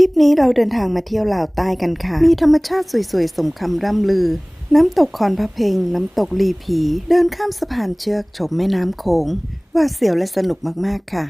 ริปนี้เราเดินทางมาเที่ยวลาวใต้กันค่ะ มีธรรมชาติสวยๆ สมคำร่ำลือ น้ำตกคอนพระเพง น้ำตกลีผี เดินข้ามสะพานเชือกชมแม่น้ำโขงหว่าดเสียวและสนุกมากๆค่ะ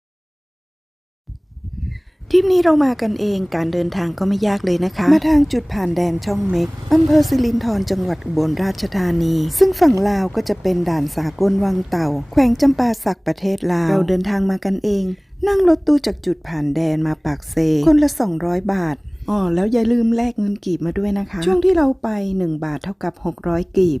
ทริปนี้เรามากันเองการเดินทางก็ไม่ยากเลยนะคะ มาทางจุดผ่านแดนช่องเม็กอำเภอสิรินธรจังหวัดอุบลราชธานี ซึ่งฝั่งลาวก็จะเป็นด่านสากลวังเต่า แขวงจำปาสักประเทศลาว เราเดินทางมากันเอง นั่งรถตู้จากจุดผ่านแดนมาปากเซ คนละ 200 บาทอ๋อแล้วอย่าลืมแลกเงินกีบมาด้วยนะคะ ช่วงที่เราไป 1 บาทเท่ากับ 600 กีบ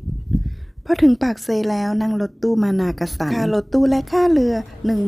พอถึงปากเซแล้วนั่งรถตู้มานากระสันค่ารถตู้และค่าเรือ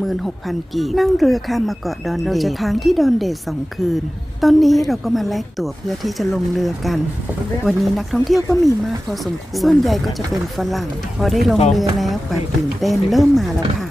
16,000 กีบ นั่งเรือข้ามมาเกาะดอนเดเราจะค้างที่ดอนเดสองคืน ตอนนี้เราก็มาแลกตั๋วเพื่อที่จะลงเรือกัน วันนี้นักท่องเที่ยวก็มีมากพอสมควร ส่วนใหญ่ก็จะเป็นฝรั่ง พอได้ลงเรือแล้วความตื่นเต้นเริ่มมาแล้วค่ะ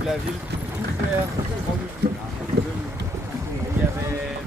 de la ville tout faire. Il y avait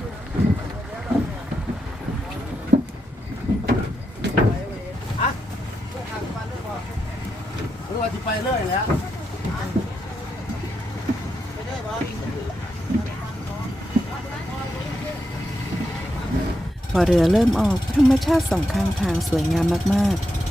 พอเรือเริ่มออกธรรมชาติสองข้างทางสวยงามมาก ๆ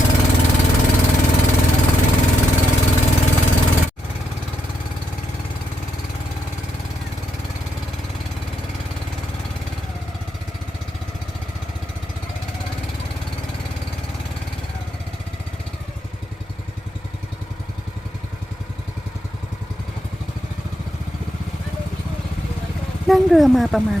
เรือมาประมาณ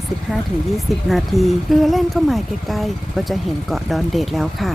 15-20 นาที เรือแล่นเข้ามาใกล้ๆ ก็จะเห็นเกาะดอนเดดแล้วค่ะ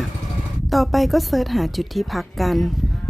ต่อไปก็เซิร์ชหาจุดที่พักกัน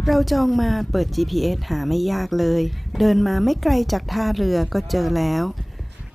เราจองมาเปิด GPS หาไม่ยากเลย เดินมาไม่ไกลจากท่าเรือก็เจอแล้ว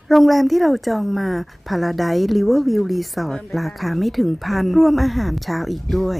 โรงแรมที่เราจองมา Paradise Riverview Resort ราคาไม่ถึงพันรวมอาหารเช้าอีกด้วย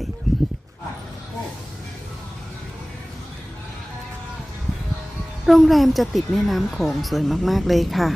โรงแรมจะติดแม่น้ำโขงสวยมาก ๆ เลยค่ะ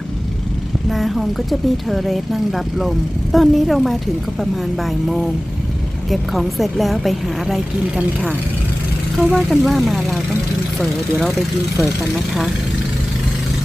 หน้าห้องก็จะมีเทอร์เรสนั่งรับลม ตอนนี้เรามาถึงก็ประมาณบ่ายโมง เก็บของเสร็จแล้วไปหาอะไรกินกันค่ะเขาว่ากันว่ามาเราวต้องกินเฝอเดี๋ยวเราไปกินเฝอกันนะคะ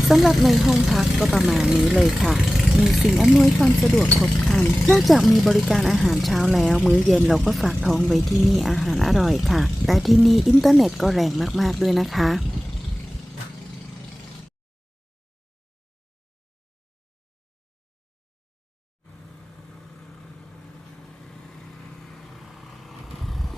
สำหรับในห้องพักก็ประมาณนี้เลยค่ะ มีสิ่งอำนวยความสะดวกครบครัน นอกจากมีบริการอาหารเช้าแล้ว มื้อเย็นเราก็ฝากท้องไว้ที่นี่อาหารอร่อยค่ะ แต่ที่นี่อินเทอร์เน็ตก็แรงมากๆด้วยนะคะ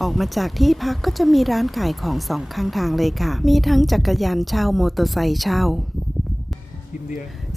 ออกมาจากที่พักก็จะมีร้านขายของสองข้างทางเลยค่ะ มีทั้งจักรยานเช่ามอเตอร์ไซค์เช่า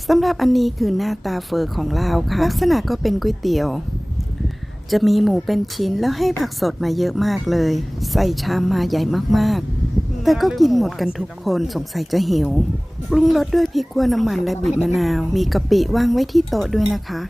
สำหรับอันนี้คือหน้าตาเฟอร์ของลาวค่ะ ลักษณะก็เป็นก๋วยเตี๋ยว จะมีหมูเป็นชิ้นแล้วให้ผักสดมาเยอะมากเลย ใส่ชามมาใหญ่มากๆ แต่ก็กินหมดกันทุกคนสงสัยจะหิวปรุงรสด้วยพริกขั่วน้ำมันและบีบมะนาว มีกะปิวางไว้ที่โต๊ะด้วยนะคะ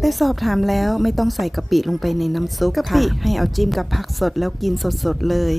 แต่สอบถามแล้วไม่ต้องใส่กะปิลงไปในน้ำซุปกะปิให้เอาจิ้มกับผักสดแล้วกินสดๆเลย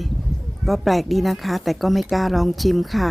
ก็แปลกดีนะคะ แต่ก็ไม่กล้าลองชิมค่ะ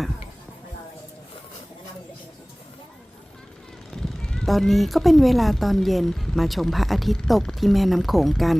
ตอนนี้ก็เป็นเวลาตอนเย็นมาชมพระอาทิตย์ตกที่แม่น้ำโขงกัน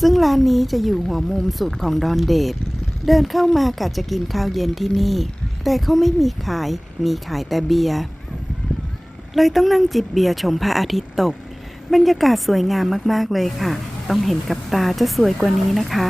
ซึ่งร้านนี้จะอยู่หัวมุมสุดของดอนเดดเดินเข้ามากะจะกินข้าวเย็นที่นี่ แต่เขาไม่มีขายมีขายแต่เบียร์เลยต้องนั่งจิบเบียร์ชมพระอาทิตย์ตก บรรยากาศสวยงามมากๆเลยค่ะ ต้องเห็นกับตาจะสวยกว่านี้นะคะ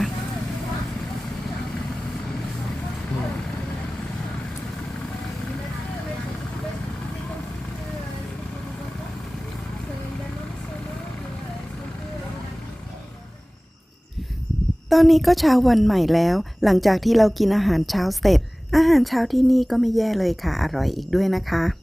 ตอนนี้ก็เช้าวันใหม่แล้ว หลังจากที่เรากินอาหารเช้าเสร็จ อาหารเช้าที่นี่ก็ไม่แย่เลยค่ะ อร่อยอีกด้วยนะคะ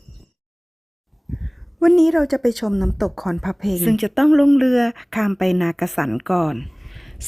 วันนี้เราจะไปชมน้ำตกคอนพะเพงซึ่งจะต้องลงเรือข้ามไปนากสันก่อน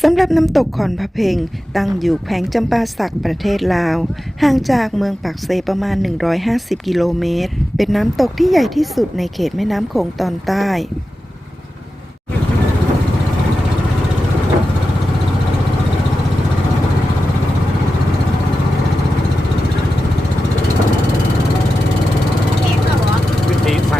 สำหรับน้ำตกคอนพะเพงตั้งอยู่แขวงจำปาสักประเทศลาว ห่างจากเมืองปากเซประมาณ 150 กิโลเมตร เป็นน้ำตกที่ใหญ่ที่สุดในเขตแม่น้ำโขงตอนใต้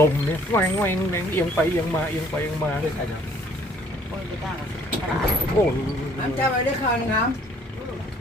ลมเนี่ย แหวงแหวงแหวงเอียงไปเอียงมาเอียงไปเอียงมาเลยใครจะโอ้โหน้ำจะไปได้ข้าวหนึงครับ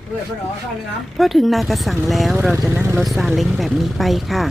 พอนเพื่อนอ๋อข้าวนึงครับพอถึงนากระสังแล้วเราจะนั่งรถซาเล้งแบบนี้ไปค่ะ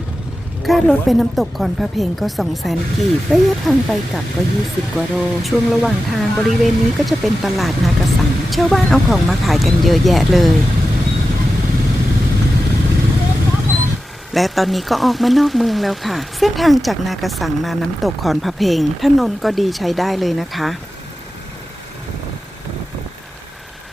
ค่ารถไปน้ำตกคอนพระเพงก็2 0 0แสนกีบระยะทางไปกลับก็ 20 กว่าโลช่วงระหว่างทางบริเวณนี้ก็จะเป็นตลาดนากระสังชาวบ้านเอาของมาขายกันเยอะแยะเลย และตอนนี้ก็ออกมานอกเมืองแล้วค่ะ เส้นทางจากนากระสังมาน้ำตกขอนพะเพงถนนก็ดีใช้ได้เลยนะคะ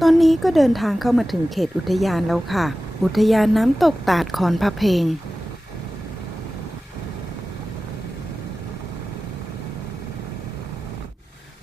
ตอนนี้ก็เดินทางเข้ามาถึงเขตอุทยานแล้วค่ะ อุทยานน้ำตกตาดคอนพะเพง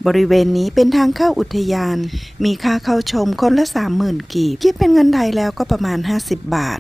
บริเวณนี้เป็นทางเข้าอุทยาน มีค่าเข้าชมคนละ 30,000 กีบคิดเป็นเงินไทยแล้วก็ประมาณ 50 บาท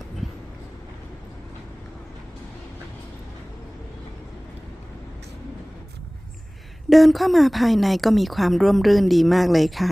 เดินเข้ามาภายในก็มีความร่วมรื่นดีมากเลยค่ะ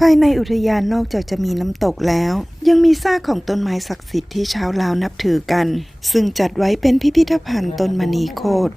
ภายในอุทยานนอกจากจะมีน้ำตกแล้ว ยังมีซากของต้นไม้ศักดิ์สิทธิ์ที่ชาวลาวนับถือกัน ซึ่งจัดไว้เป็นพิพิธภัณฑ์ต้นมณีโคตร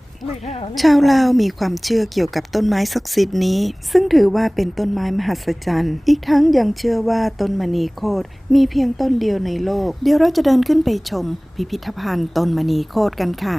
ชาวลาวมีความเชื่อเกี่ยวกับต้นไม้ศักดิ์สิทธิ์นี้ ซึ่งถือว่าเป็นต้นไม้มหัศจรรย์ อีกทั้งยังเชื่อว่าต้นมณีโคตรมีเพียงต้นเดียวในโลก เดี๋ยวเราจะเดินขึ้นไปชม พิพิธภัณฑ์ต้นมณีโคตรกันค่ะ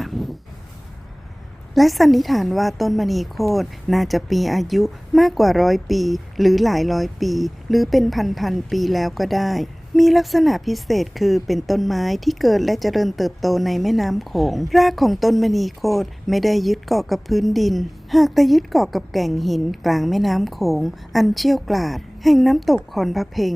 และสันนิษฐานว่าต้นมณีโคตรน่าจะมีอายุมากกว่าร้อยปี หรือหลายร้อยปี หรือเป็นพันพันปีแล้วก็ได้ มีลักษณะพิเศษคือเป็นต้นไม้ที่เกิดและเจริญเติบโตในแม่น้ำโขง รากของต้นมณีโคดไม่ได้ยึดเกาะกับพื้นดิน หากแต่ยึดเกาะกับแก่งหินกลางแม่น้ำโขง อันเชี่ยวกราด แห่งน้ำตกคอนพระเพง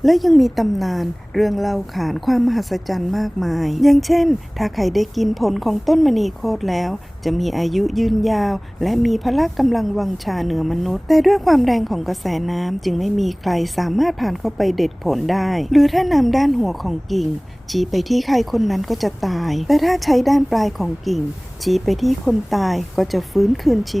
และยังมีตำนานเรื่องเล่าขานความมหัศจรรย์มากมาย อย่างเช่น ถ้าใครได้กินผลของต้นมณีโคตรแล้ว จะมีอายุยืนยาว และมีพละกำลังวังชาเหนือมนุษย์ แต่ด้วยความแรงของกระแสน้ำจึงไม่มีใครสามารถผ่านเข้าไปเด็ดผลได้ หรือถ้านำด้านหัวของกิ่ง ชี้ไปที่ใครคนนั้นก็จะตาย แต่ถ้าใช้ด้านปลายของกิ่ง ชี้ไปที่คนตายก็จะฟื้นคืนชี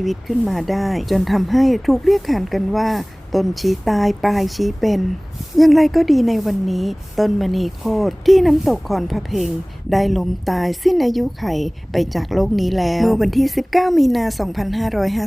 วิตขึ้นมาได้ จนทำให้ถูกเรียกขานกันว่า ต้นชี้ตายปลายชี้เป็น อย่างไรก็ดีในวันนี้ต้นมณีโคตรที่น้ำตกคอนพระเพงได้ล้มตายสิ้นอายุไขไปจากโลกนี้แล้ว เมื่อวันที่ 19 มีนา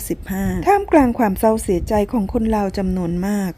2555 ท่ามกลางความเศร้าเสียใจของคนลาวจำนวนมาก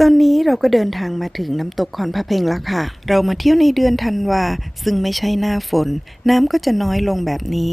ตอนนี้เราก็เดินทางมาถึงน้ำตกคอนพระเพงแล้วค่ะ เรามาเที่ยวในเดือนธันวา ซึ่งไม่ใช่หน้าฝน น้ำก็จะน้อยลงแบบนี้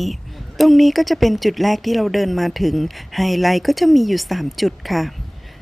ตรงนี้ก็จะเป็นจุดแรกที่เราเดินมาถึง ไฮไลท์ก็จะมีอยู่ 3 จุดค่ะ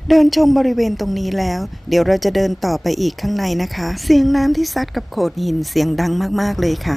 เดินชมบริเวณตรงนี้แล้ว เดี๋ยวเราจะเดินต่อไปอีกข้างในนะคะ เสียงน้ำที่ซัดกับโขดหินเสียงดังมากๆเลยค่ะ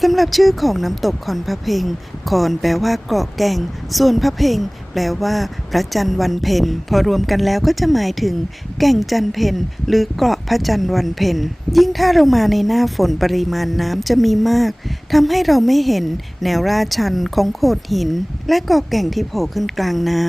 สำหรับชื่อของน้ำตกคอนพระเพงคอนแปลว่าเกาะแก่ง ส่วนพระเพงแปลว่า พระจันทร์วันเพ็ญพอรวมกันแล้วก็จะหมายถึง แก่งจันทร์เพ็ญหรือเกาะพระจันทร์วันเพ็ญยิ่งถ้าเรามาในหน้าฝนปริมาณน้ำจะมีมากทำให้เราไม่เห็นแนวราชันของโขดหิน และเกาะแก่งที่โผล่ขึ้นกลางน้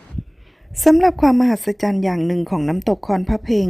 ำสำหรับความมหัศจรรย์อย่างหนึ่งของน้ำตกคอนพระเพง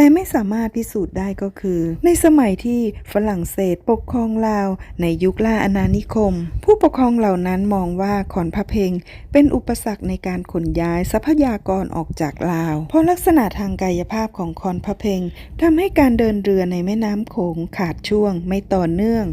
แต่ไม่สามารถพิสูจน์ได้ก็คือ ในสมัยที่ฝรั่งเศสปกครองลาว ในยุคล่าอาณานิคม ผู้ปกครองเหล่านั้นมองว่าขอนพะเพงเป็นอุปสรรคในการขนย้ายทรัพยากรออกจากลาว เพราะลักษณะทางกายภาพของคอนพะเพงทำให้การเดินเรือในแม่น้ำโขงขาดช่วงไม่ต่อเนื่อง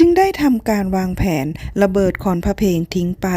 จึงได้ทำการวางแผนระเบิดคอนพระเพงทิ้งไป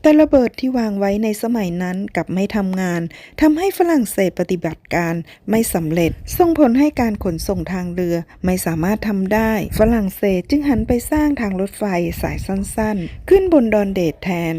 แต่ระเบิดที่วางไว้ในสมัยนั้นกลับไม่ทำงานทำให้ฝรั่งเศสปฏิบัติการไม่สำเร็จ ส่งผลให้การขนส่งทางเรือไม่สามารถทำได้ ฝรั่งเศสจึงหันไปสร้างทางรถไฟสายสั้นๆ ขึ้นบนดอนเดดแทน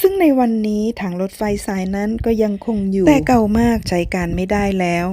ซึ่งในวันนี้ทางรถไฟสายนั้นก็ยังคงอยู่ แต่เก่ามากใช้การไม่ได้แล้ว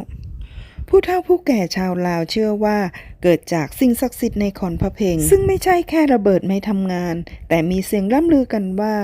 ผู้เฒ่าผู้แก่ชาวลาวเชื่อว่า เกิดจากสิ่งศักดิ์สิทธิ์ในขอนพระเพงซึ่งไม่ใช่แค่ระเบิดไม่ทำงาน แต่มีเสียงร่ำลือกันว่า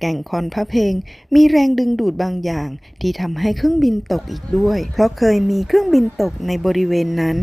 แก่งคอนพระเพงมีแรงดึงดูดบางอย่าง ที่ทำให้เครื่องบินตกอีกด้วย เพราะเคยมีเครื่องบินตกในบริเวณนั้น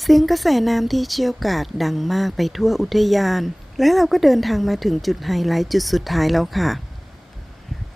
เสียงกระแสน้ำที่เชี่ยวกราดดังมากไปทั่วอุทยาน และเราก็เดินทางมาถึงจุดไฮไลท์จุดสุดท้ายแล้วค่ะ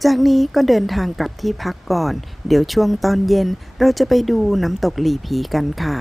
จากนี้ก็เดินทางกลับที่พักก่อน เดี๋ยวช่วงตอนเย็นเราจะไปดูน้ำตกหลีผีกันค่ะ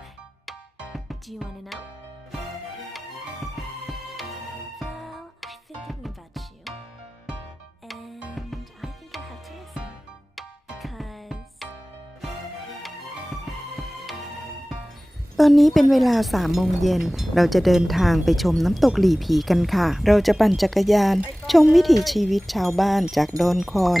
อนนี้เป็นเวลา3ามโมงเย็น เราจะเดินทางไปชมน้ำตกหลีผีกันค่ะ เราจะปั่นจักรยาน ชมวิถีชีวิตชาวบ้านจากดอนคอน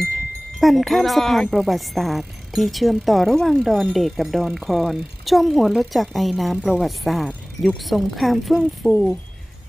ปั่นข้ามสะพานประวัติศาสตร์ ที่เชื่อมต่อระหว่างดอนเดกกับดอนคอน ชมหัวรถจักรไอ้น้ำประวัติศาสตร์ ยุคสงครามเฟื่องฟู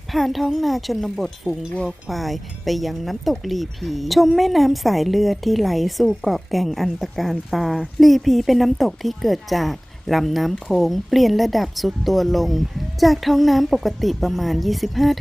ผ่านท้องนาชนบทฝูงวัวควาย ไปยังน้ำตกหลีผี ชมแม่น้ำสายเลือดที่ไหลสู่เกาะแก่งอันตการตาหลีผีเป็นน้ำตกที่เกิดจาก ลำน้ำโขงเปลี่ยนระดับสุดตัวลง จากท้องน้ำปกติประมาณ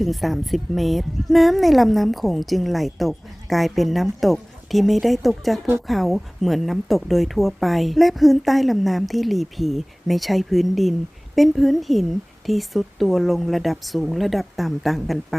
25-30 เมตร น้ำในลำน้ำโขงจึงไหลตก กลายเป็นน้ำตกที่ไม่ได้ตกจากภูเขาเหมือนน้ำตกโดยทั่วไป และพื้นใต้ลำน้ำที่หลีผี ไม่ใช่พื้นดิน เป็นพื้นหินที่สุดตัวลงระดับสูงระดับต่ำต่างกันไป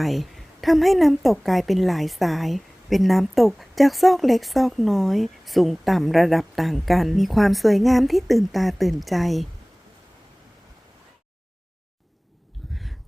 ทำให้น้ำตกกลายเป็นหลายสาย เป็นน้ำตกจากซอกเล็กซอกน้อย สูงต่ำระดับต่างกัน มีความสวยงามที่ตื่นตาตื่นใจ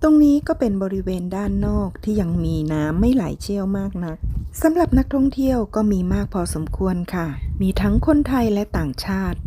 ตรงนี้ก็เป็นบริเวณด้านนอกที่ยังมีน้ำไม่ไหลเชี่ยวมากนักสำหรับนักท่องเที่ยวก็มีมากพอสมควรค่ะ มีทั้งคนไทยและต่างชาติ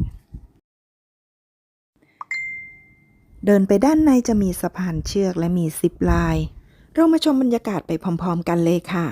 เดินไปด้านในจะมีสะพานเชือกและมีซิปไลน์เรามาชมบรรยากาศไปพร้อม ๆ กันเลยค่ะ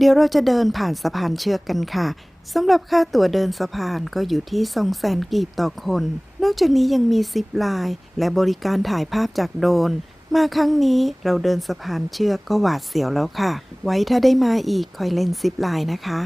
เดี๋ยวเราจะเดินผ่านสะพานเชือกกันค่ะสำหรับค่าตั๋วเดินสะพานก็อยู่ที่2 0 0แสนกีบต่อคน นอกจากนี้ยังมีซิปไลน์และบริการถ่ายภาพจากโดน มาครั้งนี้เราเดินสะพานเชือกก็หวาดเสียวแล้วค่ะ ไว้ถ้าได้มาอีกคอยเล่นซิปไลน์นะคะ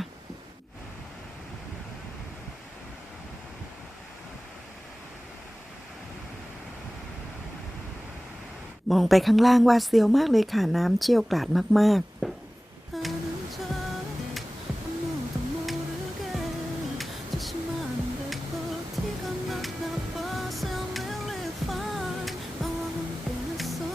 มองไปข้างล่างหวาดเสียวมากเลยค่ะน้ำเชี่ยวกราดมาก ๆ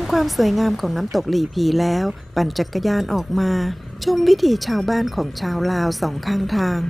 มความสวยงามของน้ำตกหลีผีแล้ว ปั่นจักรยานออกมา ชมวิถีชาวบ้านของชาวลาวสองข้างทาง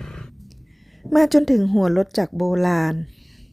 มาจนถึงหัวรถจักรโบราณ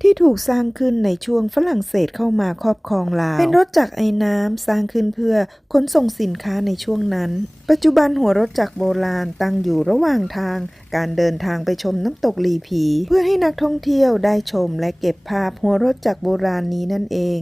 ที่ถูกสร้างขึ้นในช่วงฝรั่งเศสเข้ามาครอบครองลาว เป็นรถจักรไอ้น้ำสร้างขึ้นเพื่อขนส่งสินค้าในช่วงนั้น ปัจจุบันหัวรถจักรโบราณตั้งอยู่ระหว่างทาง การเดินทางไปชมน้ำตกหลีผี เพื่อให้นักท่องเที่ยวได้ชมและเก็บภาพหัวรถจักรโบราณนี้นั่นเอง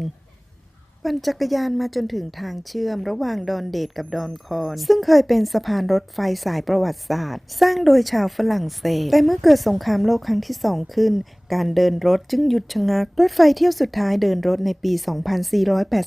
ปั่นจักรยานมาจนถึงทางเชื่อมระหว่างดอนเดดกับดอนคอน ซึ่งเคยเป็นสะพานรถไฟสายประวัติศาสตร์ สร้างโดยชาวฝรั่งเศส แต่เมื่อเกิดสงครามโลกครั้งที่สองขึ้น การเดินรถจึงหยุดชะงัก รถไฟเที่ยวสุดท้ายเดินรถในปี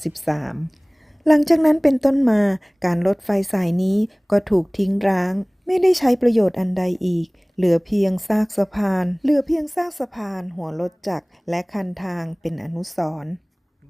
2483 หลังจากนั้นเป็นต้นมาการรถไฟสายนี้ก็ถูกทิ้งร้าง ไม่ได้ใช้ประโยชน์อันใดอีก เหลือเพียงซากสะพาน เหลือเพียงซากสะพาน หัวรถจักรและคันทางเป็นอนุสรณ์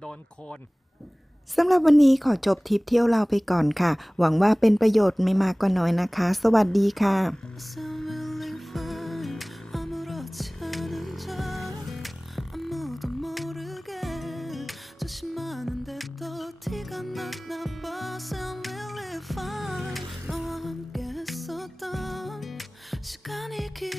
โดนโคน สำหรับวันนี้ขอจบทริปเที่ยวเราไปก่อนค่ะ หวังว่าเป็นประโยชน์ไม่มากก็น้อยนะคะ สวัสดีค่ะ